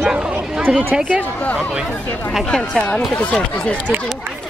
Did he take it? Probably. I can't tell. I don't think it's it. Is it digital?